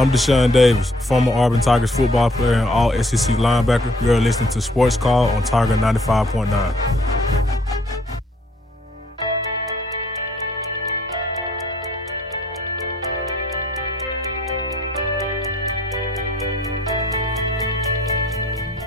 I'm Deshaun Davis, former Auburn Tigers football player and all SEC linebacker. You're listening to Sports Call on Tiger 95.9.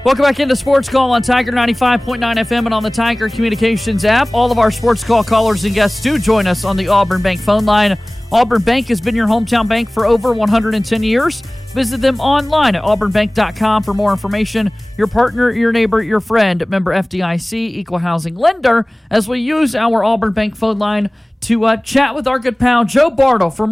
Welcome back into Sports Call on Tiger 95.9 FM and on the Tiger Communications app. All of our Sports Call callers and guests do join us on the Auburn Bank phone line. Auburn Bank has been your hometown bank for over 110 years. Visit them online at auburnbank.com for more information. Your partner, your neighbor, your friend, member FDIC, equal housing lender, as we use our Auburn Bank phone line to uh, chat with our good pal Joe Bartle from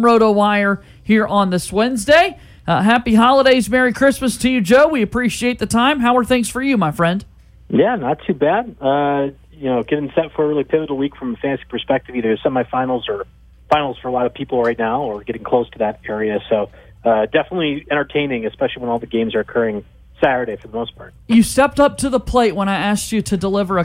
RotoWire here on this Wednesday. Uh, happy holidays, Merry Christmas to you, Joe. We appreciate the time. How are things for you, my friend? Yeah, not too bad. Uh, you know, getting set for a really pivotal week from a fantasy perspective, either semifinals or finals for a lot of people right now, or getting close to that area. So uh, definitely entertaining, especially when all the games are occurring Saturday for the most part. You stepped up to the plate when I asked you to deliver a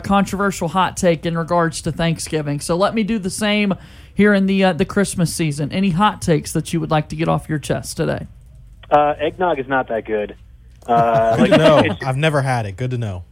controversial hot take in regards to Thanksgiving. So let me do the same here in the uh, the Christmas season. Any hot takes that you would like to get off your chest today? Uh, eggnog is not that good. Uh, like, no, I've never had it. Good to know.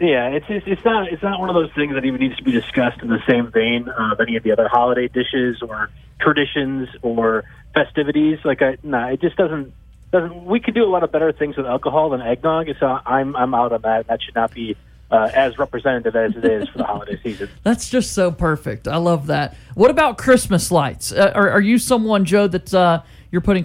Yeah, it's, it's it's not it's not one of those things that even needs to be discussed in the same vein of any of the other holiday dishes or traditions or festivities. Like, I, nah, it just doesn't doesn't. We could do a lot of better things with alcohol than eggnog, so I'm I'm out on that. That should not be uh, as representative as it is for the holiday season. That's just so perfect. I love that. What about Christmas lights? Uh, are, are you someone, Joe, that uh, you're putting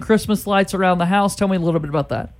Christmas lights around the house? Tell me a little bit about that.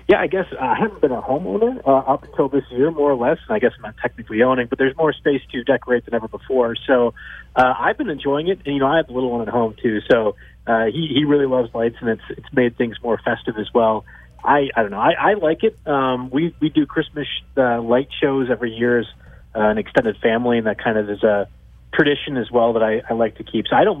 Yeah, I guess uh, I haven't been a homeowner uh, up until this year, more or less. And I guess I'm not technically owning, but there's more space to decorate than ever before. So uh, I've been enjoying it, and you know I have a little one at home too. So uh, he he really loves lights, and it's it's made things more festive as well. I I don't know. I, I like it. Um, we we do Christmas uh, light shows every year as uh, an extended family, and that kind of is a tradition as well that I, I like to keep. So I don't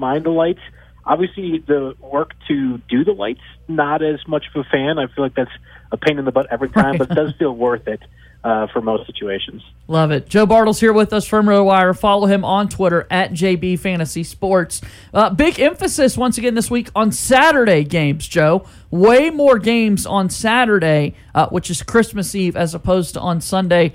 mind the lights. Obviously, the work to do the lights, not as much of a fan. I feel like that's a pain in the butt every time, right. but it does feel worth it uh, for most situations. Love it. Joe Bartle's here with us from RotoWire. Follow him on Twitter at JB Fantasy Sports. Uh, big emphasis once again this week on Saturday games, Joe. Way more games on Saturday, uh, which is Christmas Eve, as opposed to on Sunday,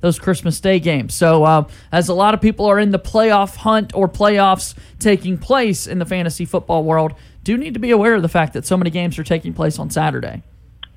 those Christmas Day games. So, uh, as a lot of people are in the playoff hunt or playoffs taking place in the fantasy football world, do need to be aware of the fact that so many games are taking place on Saturday.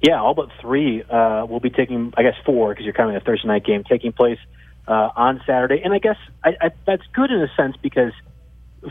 Yeah, all but three uh, will be taking, I guess, four because you're counting a Thursday night game taking place uh, on Saturday. And I guess I, I, that's good in a sense because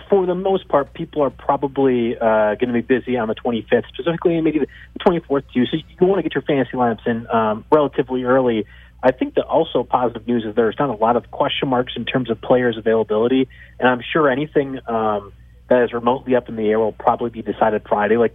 for the most part, people are probably uh, going to be busy on the 25th, specifically maybe the 24th too. So you want to get your fantasy lineups in um, relatively early. I think that also positive news is there's not a lot of question marks in terms of players' availability, and I'm sure anything um, that is remotely up in the air will probably be decided Friday. Like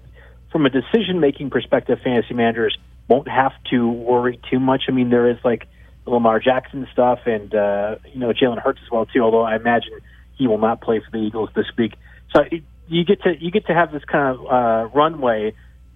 from a decision making perspective, fantasy managers won't have to worry too much. I mean, there is like Lamar Jackson stuff and, uh, you know, Jalen Hurts as well, too, although I imagine he will not play for the Eagles this week. So it, you get to, you get to have this kind of, uh, runway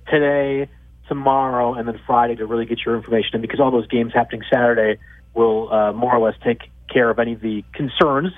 today, tomorrow, and then Friday to really get your information in because all those games happening Saturday will, uh, more or less take care of any of the concerns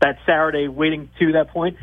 that Saturday waiting to that point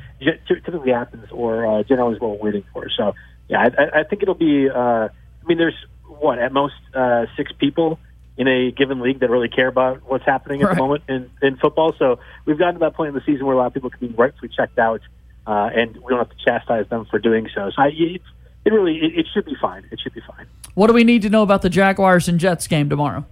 typically happens or uh, generally is what we're waiting for. So yeah, I, I think it'll be. Uh, I mean, there's what at most uh, six people in a given league that really care about what's happening at right. the moment in, in football. So we've gotten to that point in the season where a lot of people can be rightfully checked out, uh, and we don't have to chastise them for doing so. So I, it, it really it, it should be fine. It should be fine. What do we need to know about the Jaguars and Jets game tomorrow?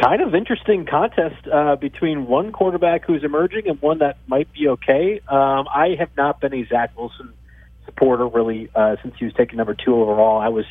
Kind of interesting contest uh, between one quarterback who's emerging and one that might be okay. Um, I have not been a Zach Wilson supporter really uh, since he was taken number two overall. I was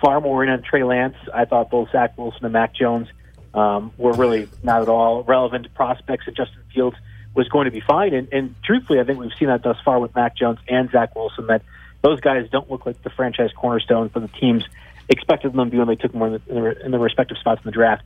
far more in on Trey Lance. I thought both Zach Wilson and Mac Jones um, were really not at all relevant prospects, and Justin Fields was going to be fine. And, and truthfully, I think we've seen that thus far with Mac Jones and Zach Wilson that those guys don't look like the franchise cornerstones for the teams expected them to be when they took them in the, in the respective spots in the draft.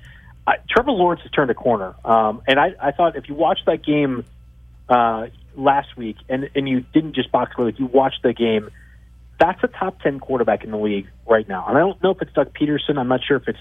I, Trevor Lawrence has turned a corner, um, and I, I thought if you watch that game uh, last week, and and you didn't just box score, like you watched the game. That's a top ten quarterback in the league right now, and I don't know if it's Doug Pederson. I'm not sure if it's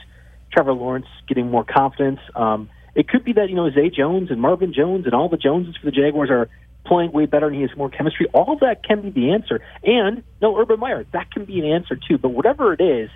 Trevor Lawrence getting more confidence. Um, it could be that you know Zay Jones and Marvin Jones and all the Joneses for the Jaguars are playing way better and he has more chemistry. All that can be the answer. And no, Urban Meyer, that can be an answer too. But whatever it is,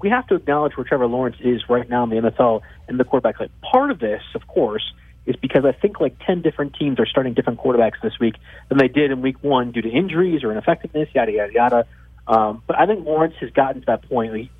we have to acknowledge where Trevor Lawrence is right now in the NFL and the quarterback. Part of this, of course, is because I think like 10 different teams are starting different quarterbacks this week than they did in week one due to injuries or ineffectiveness, yada, yada, yada. Um, but I think Lawrence has gotten to that point. We,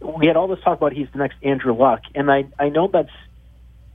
we had all this talk about he's the next Andrew Luck, and I, I know that's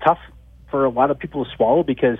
tough for a lot of people to swallow because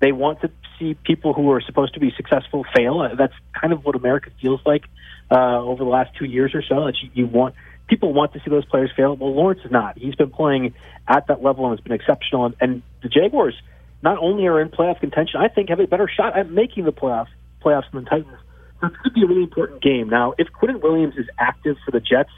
they want to see people who are supposed to be successful fail. That's kind of what America feels like uh, over the last two years or so. That you, you want people want to see those players fail. Well, Lawrence is not. He's been playing at that level and has been exceptional. And, and the Jaguars not only are in playoff contention, I think have a better shot at making the playoffs playoffs than the Titans. So it could be a really important game. Now, if Quinnen Williams is active for the Jets,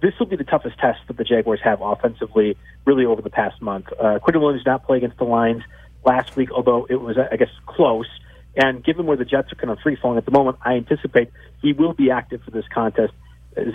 this will be the toughest test that the Jaguars have offensively, really over the past month. Uh, Quinnen Williams did not play against the Lions last week, although it was, I guess, close. And given where the Jets are kind of free falling at the moment, I anticipate he will be active for this contest.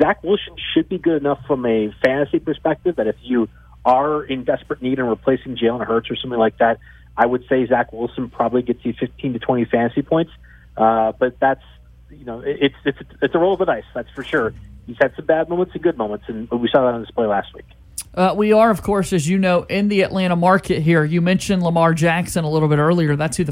Zach Wilson should be good enough from a fantasy perspective that if you are in desperate need and replacing Jalen Hurts or something like that, I would say Zach Wilson probably gets you 15 to 20 fantasy points. Uh, but that's you know it's it's it's a roll of the dice, that's for sure. He's had some bad moments and good moments, and we saw that on display last week. Uh, we are, of course, as you know, in the Atlanta market here. You mentioned Lamar Jackson a little bit earlier. That's who the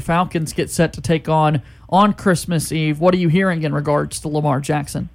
Falcons get set to take on on Christmas Eve. What are you hearing in regards to Lamar Jackson?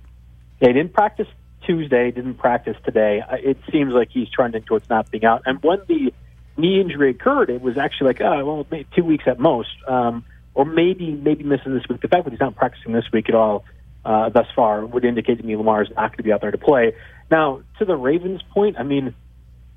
He didn't practice Tuesday, didn't practice today. It seems like he's trending towards not being out. And when the knee injury occurred, it was actually like, oh, well, maybe two weeks at most, um, or maybe maybe missing this week. The fact that he's not practicing this week at all uh, thus far would indicate to me Lamar is not going to be out there to play. Now, to the Ravens' point, I mean,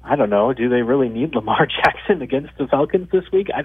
I don't know. Do they really need Lamar Jackson against the Falcons this week? I,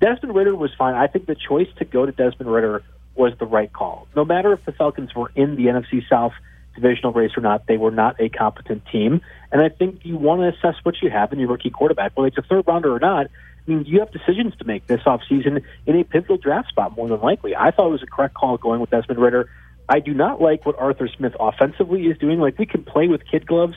Desmond Ridder was fine. I think the choice to go to Desmond Ridder was the right call. No matter if the Falcons were in the NFC South divisional race or not, they were not a competent team. And I think you want to assess what you have in your rookie quarterback, whether it's a third rounder or not. I mean, you have decisions to make this offseason in a pivotal draft spot, more than likely. I thought it was a correct call going with Desmond Ridder. I do not like what Arthur Smith offensively is doing. Like, we can play with kid gloves,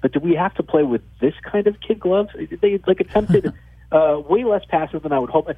but do we have to play with this kind of kid gloves? They like attempted uh, way less passes than I would hope.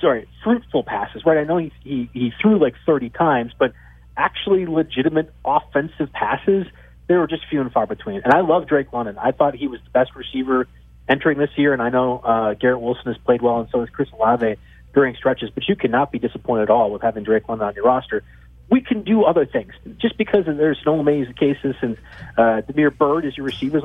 Sorry, fruitful passes, right? I know he, he, he threw like 30 times, but – actually legitimate offensive passes, they were just few and far between. And I love Drake London. I thought he was the best receiver entering this year, and I know uh, Garrett Wilson has played well, and so has Chris Olave during stretches. But you cannot be disappointed at all with having Drake London on your roster. We can do other things just because there's Olamide Zaccheaus and uh, Damiere Byrd is your receivers.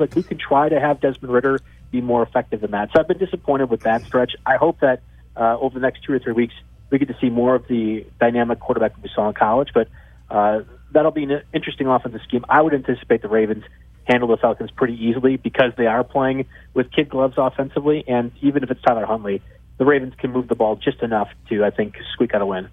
Like we can try to have Desmond Ridder be more effective than that. So I've been disappointed with that stretch. I hope that uh, over the next two or three weeks we get to see more of the dynamic quarterback we saw in college. But uh, that'll be an interesting offensive scheme. I would anticipate the Ravens handle the Falcons pretty easily because they are playing with kid gloves offensively, and even if it's Tyler Huntley, the Ravens can move the ball just enough to, I think, squeak out a win.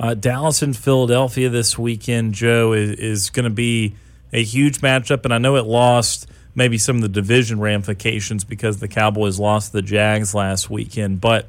Uh, Dallas and Philadelphia this weekend, Joe, is, is going to be a huge matchup, and I know it lost maybe some of the division ramifications because the Cowboys lost the Jags last weekend, but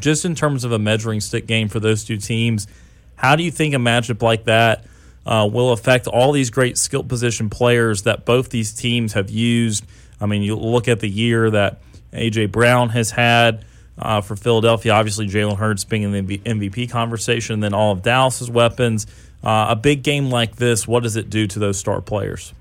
just in terms of a measuring stick game for those two teams – how do you think a matchup like that uh, will affect all these great skill position players that both these teams have used? I mean, you look at the year that A.J. Brown has had uh, for Philadelphia, obviously Jalen Hurts being in the MVP conversation, then all of Dallas's weapons. Uh, a big game like this, what does it do to those star players?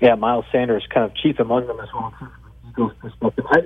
Yeah, Miles Sanders kind of chief among them as well. I,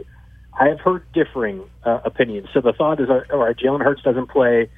I have heard differing uh, opinions. So the thought is, all right, Jalen Hurts doesn't play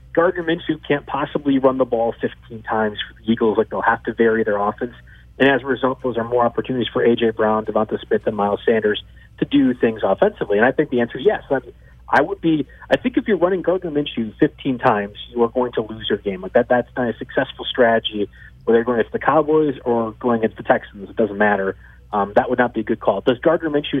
Gardner Minshew can't possibly run the ball 15 times for the Eagles. Like they'll have to vary their offense, and as a result, those are more opportunities for AJ Brown, Devonta Smith, and Miles Sanders to do things offensively. And I think the answer is yes. I, mean, I would be. I think if you're running Gardner Minshew 15 times, you are going to lose your game. Like that. That's not a successful strategy. Whether you're going against the Cowboys or going against the Texans, it doesn't matter. Um, that would not be a good call. Does Gardner Minshew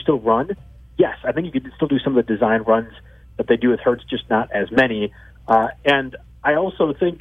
still run? Yes, I think you could still do some of the design runs that they do with Hurts, just not as many. Uh, and I also think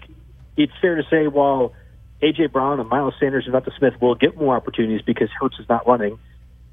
it's fair to say while A.J. Brown and Miles Sanders and Devonta Smith will get more opportunities because Hurts is not running,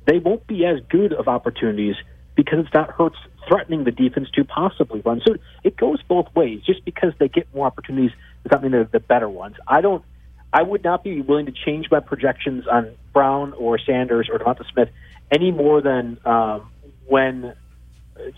they won't be as good of opportunities because it's not Hurts threatening the defense to possibly run. So it goes both ways. Just because they get more opportunities does not mean they're the better ones. I don't. I would not be willing to change my projections on Brown or Sanders or Devonta Smith any more than um, when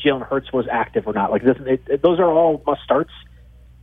Jalen Hurts was active or not. Like it, it, those are all must starts,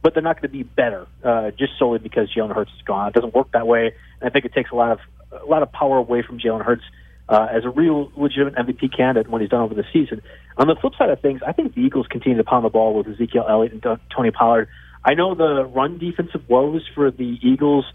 but they're not going to be better uh, just solely because Jalen Hurts is gone. It doesn't work that way, and I think it takes a lot of a lot of power away from Jalen Hurts uh, as a real legitimate MVP candidate when he's done over the season. On the flip side of things, I think the Eagles continue to pound the ball with Ezekiel Elliott and Tony Pollard. I know the run defensive woes for the Eagles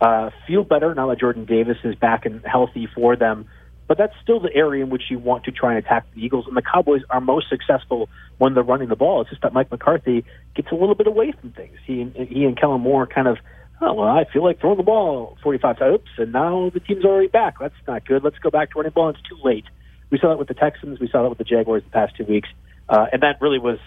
uh, feel better now that Jordan Davis is back and healthy for them. But that's still the area in which you want to try and attack the Eagles. And the Cowboys are most successful when they're running the ball. It's just that Mike McCarthy gets a little bit away from things. He and, he and Kellen Moore kind of, oh, well, I feel like throwing the ball 45 times. And now the team's already back. That's not good. Let's go back to running the ball. It's too late. We saw that with the Texans. We saw that with the Jaguars the past two weeks. Uh, and that really was,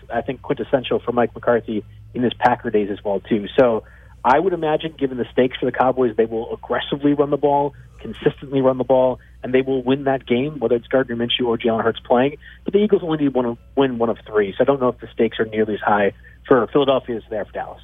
I think, quintessential for Mike McCarthy in his Packer days as well, too. So I would imagine, given the stakes for the Cowboys, they will aggressively run the ball, consistently run the ball, and they will win that game, whether it's Gardner Minshew or Jalen Hurts playing. But the Eagles only need one of, win one of three, so I don't know if the stakes are nearly as high for Philadelphia as they are for Dallas.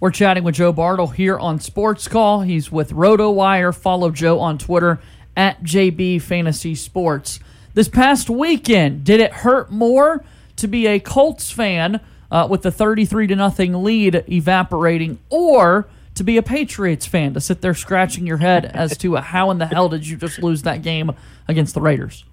We're chatting with Joe Bartle here on Sports Call. He's with RotoWire. Follow Joe on Twitter at JB Fantasy Sports. This past weekend, did it hurt more to be a Colts fan uh, with the 33 to nothing lead evaporating, or to be a Patriots fan to sit there scratching your head as to how in the hell did you just lose that game against the Raiders?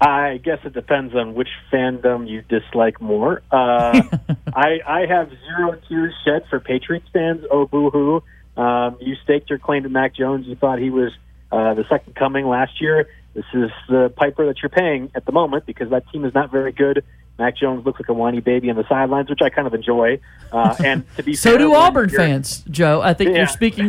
I guess it depends on which fandom you dislike more. Uh, I, I have zero tears shed for Patriots fans. Oh, boo hoo. Um, you staked your claim to Mac Jones. You thought he was uh, the second coming last year. This is the piper that you're paying at the moment because that team is not very good. Mac Jones looks like a whiny baby on the sidelines, which I kind of enjoy. Uh, and to be so fair, do Auburn fans, Joe. I think yeah. you're speaking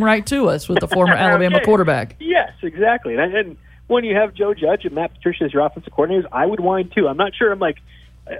right to us with the former Alabama okay. quarterback. Yes, exactly. And, and when you have Joe Judge and Matt Patricia as your offensive coordinators, I would whine too. I'm not sure. I'm like,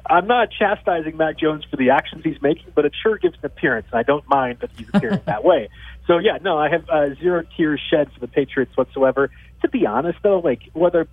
I'm not chastising Mac Jones for the actions he's making, but it sure gives an appearance, and I don't mind that he's appearing that way. So yeah, no, I have uh, zero tears shed for the Patriots whatsoever. To be honest, though, like whether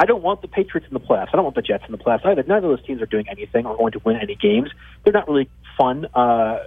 I don't want the Patriots in the playoffs. I don't want the Jets in the playoffs either. None of those teams are doing anything or going to win any games. They're not really fun. Uh,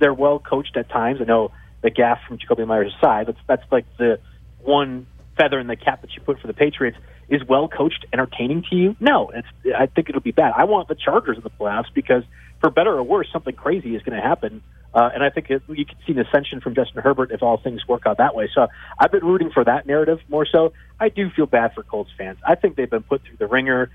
they're well coached at times. I know the gaff from Jakobi Meyers aside. That's that's like the one feather in the cap that you put for the Patriots. Is well coached entertaining to you? No, it's. I think it'll be bad. I want the Chargers in the playoffs because, for better or worse, something crazy is going to happen uh, and I think it, you can see an ascension from Justin Herbert if all things work out that way. So I've been rooting for that narrative more so. I do feel bad for Colts fans. I think they've been put through the ringer,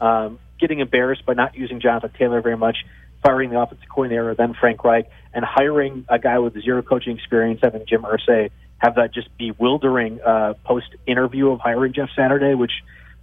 um, getting embarrassed by not using Jonathan Taylor very much, firing the offensive coordinator, then Frank Reich, and hiring a guy with zero coaching experience, having Jim Irsay have that just bewildering uh, post interview of hiring Jeff Saturday, which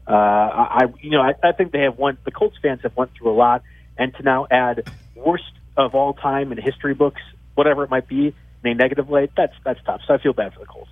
uh, I, you know, I, I think they have went. The Colts fans have went through a lot, and to now add worst of all time in history books whatever it might be in a negative way, that's that's tough. So I feel bad for the Colts.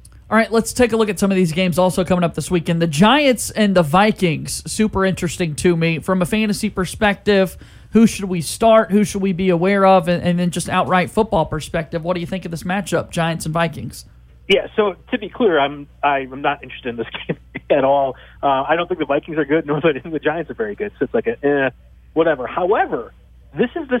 All right, let's take a look at some of these games also coming up this weekend. The Giants and the Vikings, super interesting to me from a fantasy perspective. Who should we start? Who should we be aware of? And, and then just outright football perspective, what do you think of this matchup, Giants and Vikings? Yeah, so to be clear, I'm I'm not interested in this game at all. Uh, I don't think the Vikings are good, nor do I think the Giants are very good. So it's like a eh, whatever. However, this is the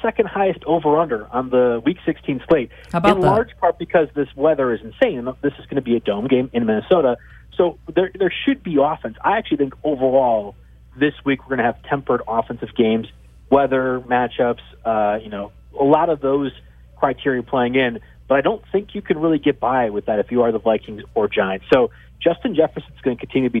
second highest over under on the Week 16 slate. How about in that? large part because this weather is insane. This is going to be a dome game in Minnesota, so there there should be offense. I actually think overall this week we're going to have tempered offensive games, weather matchups, uh, you know, a lot of those criteria playing in. But I don't think you can really get by with that if you are the Vikings or Giants. So Justin Jefferson's going to continue to be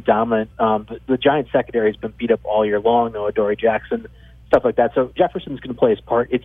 dominant. Um, the, the Giants secondary has been beat up all year long. No Adoree Jackson stuff like that. So Jefferson's going to play his part. It's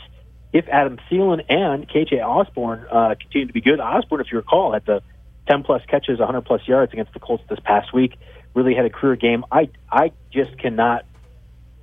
if Adam Thielen and KJ Osborn uh, continue to be good. Osborn, if you recall, had the 10 plus catches, 100 plus yards against the Colts this past week. Really had a career game. I I just cannot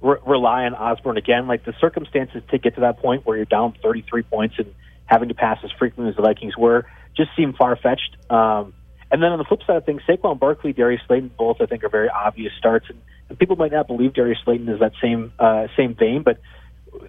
re- rely on Osborn again. Like the circumstances to get to that point where you're down 33 points and having to pass as frequently as the Vikings were just seem far fetched. Um, and then on the flip side of things, Saquon Barkley, Darius Slayton, both I think are very obvious starts. And and people might not believe Darius Slayton is that same uh, same vein, but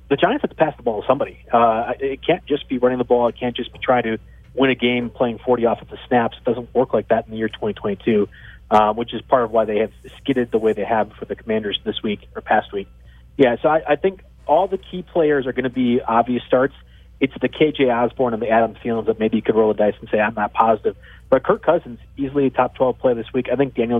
the Giants have to pass the ball to somebody. Uh, it can't just be running the ball. It can't just be trying to win a game playing 40 offensive snaps. It doesn't work like that in the year 2022, um, which is part of why they have skidded the way they have for the Commanders this week or past week. Yeah, so I, I think all the key players are going to be obvious starts. It's the KJ Osborn and the Adam Thielens that maybe you could roll the dice and say I'm not positive. But Kirk Cousins easily a top 12 play this week. I think Daniel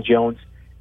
Jones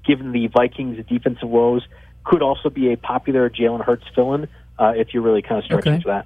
given the Vikings' defensive woes, could also be a popular Jalen Hurts fill-in uh, if you're really kind of stretching okay. for that.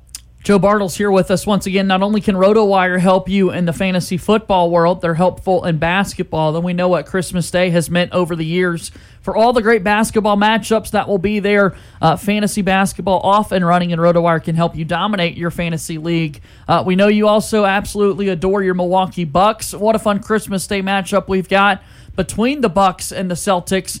Joe Bartles here with us once again. Not only can RotoWire help you in the fantasy football world, they're helpful in basketball. Then we know what Christmas Day has meant over the years for all the great basketball matchups that will be there. Uh, fantasy basketball off and running, and RotoWire can help you dominate your fantasy league. Uh, we know you also absolutely adore your Milwaukee Bucks. What a fun Christmas Day matchup we've got between the Bucks and the Celtics.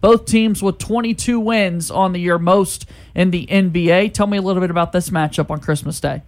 Both teams with 22 wins on the year, most in the NBA. Tell me a little bit about this matchup on Christmas Day.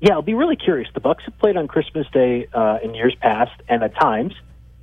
Yeah, I'll be really curious. The Bucks have played on Christmas Day uh, in years past, and at times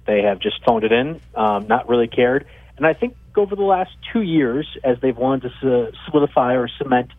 they have just phoned it in, um, not really cared. And I think over the last two years, as they've wanted to solidify or cement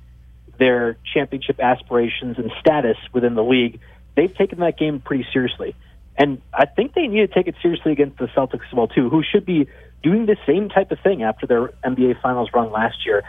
their championship aspirations and status within the league, they've taken that game pretty seriously. And I think they need to take it seriously against the Celtics as well too, who should be doing the same type of thing after their NBA Finals run last year.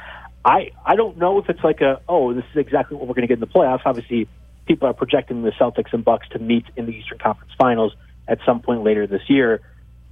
I I don't know if it's like a oh this is exactly what we're going to get in the playoffs. Obviously, people are projecting the Celtics and Bucks to meet in the Eastern Conference Finals at some point later this year.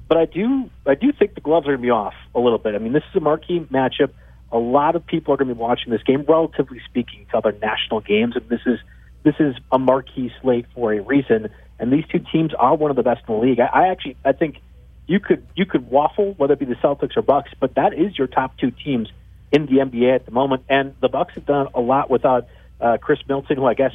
But I do I do think the gloves are going to be off a little bit. I mean, this is a marquee matchup. A lot of people are going to be watching this game, relatively speaking, to other national games, and this is this is a marquee slate for a reason and these two teams are one of the best in the league. I, I actually I think you could you could waffle whether it be the Celtics or Bucks, but that is your top two teams in the NBA at the moment. And the Bucks have done a lot without uh, Khris Middleton, who I guess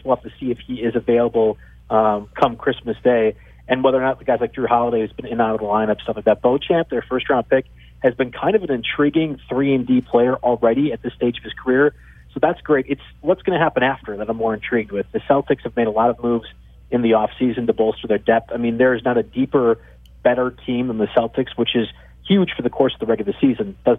we'll have to see if he is available um, come Christmas Day, and whether or not the guys like Jrue Holiday has been in and out of the lineup, stuff like that. Beauchamp, their first round pick, has been kind of an intriguing three and D player already at this stage of his career. So that's great. It's what's going to happen after that I'm more intrigued with. The Celtics have made a lot of moves in the offseason to bolster their depth. I mean, there is not a deeper, better team than the Celtics, which is huge for the course of the regular season. Does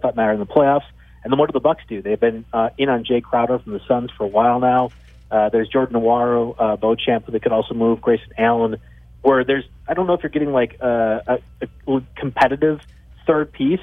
not matter in the playoffs. And then what do the Bucks do? They've been uh, in on Jae Crowder from the Suns for a while now. Uh, there's Jordan Nwora, uh, Beauchamp, who they could also move. Grayson Allen, where there's I don't know if you're getting like a, a, a competitive third piece,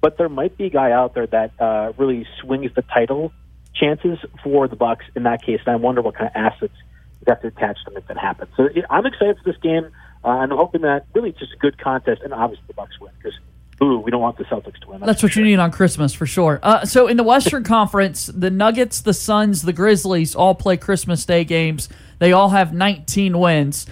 but there might be a guy out there that uh, really swings the title chances for the Bucks in that case. And I wonder what kind of assets you have to attach to make that happen. So I'm excited for this game. Uh, I'm hoping that really it's just a good contest, and obviously the Bucks win because ooh, we don't want the Celtics to win. That's, That's what sure. you need on Christmas for sure. Uh, so in the Western Conference, the Nuggets, the Suns, the Grizzlies all play Christmas Day games. They all have 19 wins.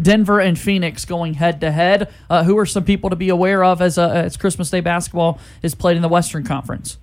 Denver and Phoenix going head to head. Uh, who are some people to be aware of as uh, as Christmas Day basketball is played in the Western Conference?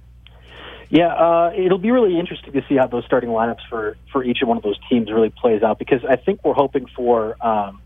Yeah, uh, it'll be really interesting to see how those starting lineups for for each of one of those teams really plays out because I think we're hoping for um,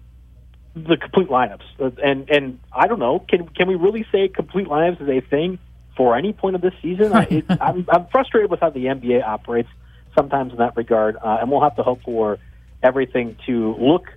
the complete lineups, uh, and and I don't know, can can we really say complete lineups is a thing for any point of this season? I, it, I'm I'm frustrated with how the NBA operates sometimes in that regard, uh, and we'll have to hope for everything to look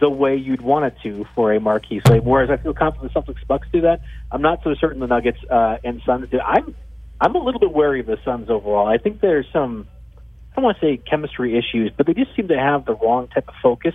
the way you'd want it to for a marquee slate. Whereas I feel confident the Celtics Bucks do that. I'm not so certain the Nuggets uh, and Suns do. I'm I'm a little bit wary of the Suns overall. I think there's some, I don't want to say chemistry issues, but they just seem to have the wrong type of focus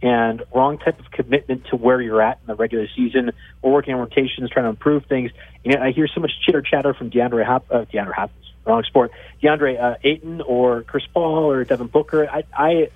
and wrong type of commitment to where you're at in the regular season. We're working on rotations, trying to improve things. You know, I hear so much chitter chatter from DeAndre Hop, uh, DeAndre Hopkins, wrong sport, DeAndre uh, Ayton or Chris Paul or Devin Booker. I, I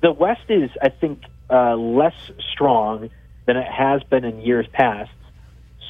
the West is, I think, uh, less strong than it has been in years past.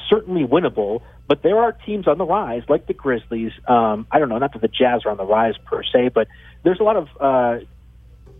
Certainly winnable, but there are teams on the rise, like the Grizzlies. Um, I don't know, not that the Jazz are on the rise per se, but there's a lot of uh,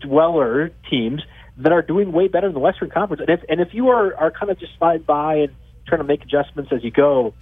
dweller teams that are doing way better in the Western Conference. And if and if you are are kind of just slide by and trying to make adjustments as you go,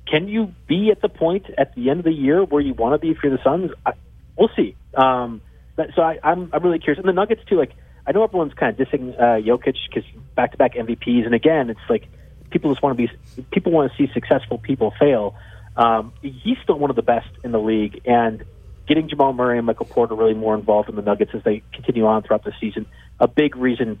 can you be at the point at the end of the year where you want to be for the Suns? I, we'll see. Um, but, so I, I'm I'm really curious. And the Nuggets too. Like I know everyone's kind of dissing uh, Jokic because back to back MVPs, and again, it's like people just want to be people want to see successful people fail. Um, he's still one of the best in the league, and getting Jamal Murray and Michael Porter really more involved in the Nuggets as they continue on throughout the season, a big reason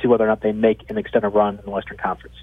to whether or not they make an extended run in the Western Conference.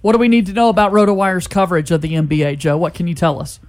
What do we need to know about RotoWire's coverage of the NBA, Joe? What can you tell us?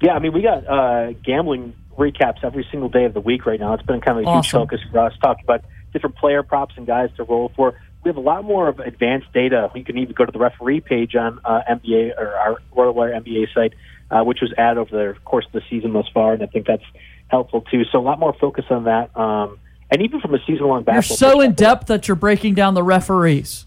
Yeah, I mean, we got uh, gambling recaps every single day of the week right now. It's been kind of a awesome. huge focus for us, talking about different player props and guys to roll for we have a lot more of advanced data. You can even go to the referee page on uh, NBA or our RotoWire NBA site, uh, which was added over the course of the season thus far, and I think that's helpful too. So a lot more focus on that, um, and even from a season-long basketball. You're so in depth that you're breaking down the referees.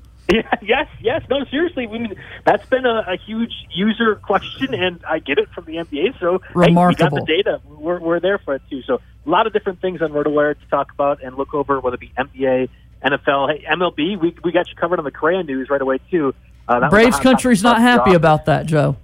Yeah, yes, yes. No, seriously. I mean, that's been a, a huge user question, and I get it from the NBA. So Remarkable. Hey, we got the data. We're, we're there for it too. So a lot of different things on RotoWire to talk about and look over, whether it be NBA, NFL, hey, MLB. We we got you covered on the Correa news right away too. Uh, Braves country's not happy about that, Joe.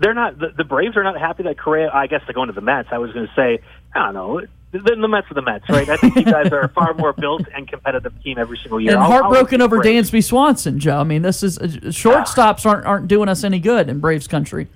They're not. The, the Braves are not happy that Correa. I guess they're going to the Mets. I was going to say, I don't know. The, the Mets are the Mets, right? I think you guys are a far more built and competitive team every single year. And I'll- heartbroken I'll- over Braves. Dansby Swanson, Joe. I mean, this is uh, shortstops aren't aren't doing us any good in Braves country.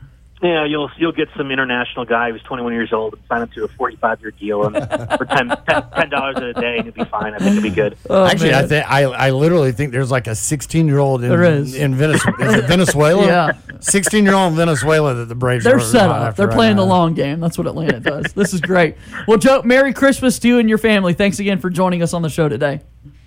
Yeah, you'll you'll get some international guy who's 21 years old and sign him to a 45 year deal and for 10 ten dollars a day and you'll be fine. I think it'll be good. Oh, Actually, man. I think I, I literally think there's like a 16 year old in in Venezuela. Venezuela? Yeah. 16 year old in Venezuela that the Braves They're are set up. They're right playing the long game. That's what Atlanta does. this is great. Well, Joe, Merry Christmas to you and your family. Thanks again for joining us on the show today.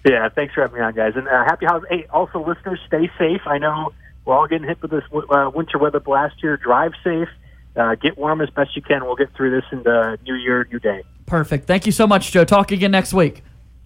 Yeah, thanks for having me on, guys. And uh, happy holidays. Hey, also listeners, stay safe. I know we're all getting hit with this uh, winter weather blast here. Drive safe. Uh, get warm as best you can. We'll get through this in the new year, new day. Perfect. Thank you so much, Joe. Talk again next week.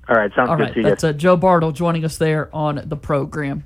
All right, sounds All good right. to you. That's uh, Joe Bartle joining us there on the program.